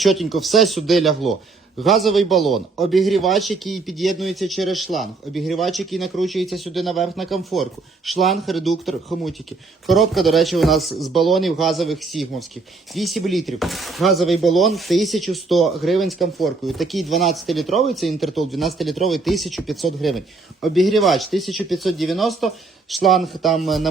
Чотенько, все сюди лягло. Газовий балон, обігрівач, який під'єднується через шланг, обігрівач, який накручується сюди наверх на комфорку, шланг, редуктор, хомутики. Коробка, до речі, у нас з балонів газових сігмовських. 8 літрів. Газовий балон 1100 гривень з комфоркою. Такий 12-літровий, це інтертул, 12-літровий 1500 гривень. Обігрівач 1590, шланг там е, на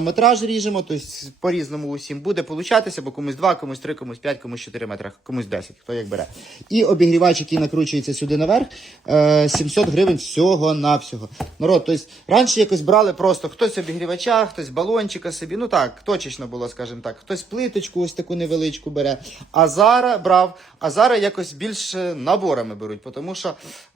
метраж ріжемо, тобто по-різному усім буде получатися, бо комусь 2, комусь 3, комусь 5, комусь 4 метри, комусь 10, хто як бере. І обігрівач, який накручується сюди наверх, е, 700 гривень всього-навсього. Народ, тобто раніше якось брали просто хтось обігрівача, хтось балончика собі, ну так, точечно було, скажімо так, хтось плиточку ось таку невеличку бере. А зараз брав, а зараз якось більше наборами беруть, тому що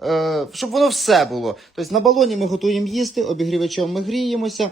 е, щоб воно все було. Тобто на балоні ми готуємо їсти, обігрівачом ми гріємося.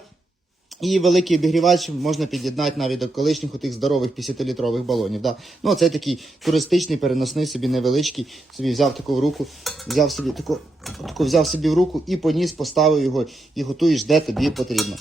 І великий обігрівач можна під'єднати навіть до колишніх отих здорових 50-літрових балонів. Да? Ну, це такий туристичний, переносний собі невеличкий. Собі взяв таку в руку, взяв собі таку, таку взяв собі в руку і поніс, поставив його і готуєш, де тобі потрібно.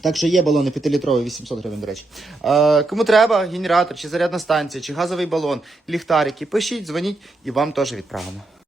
Так що є балони 5-літрові, 800 гривень, до речі. Е, кому треба генератор, чи зарядна станція, чи газовий балон, ліхтарики, пишіть, дзвоніть і вам теж відправимо.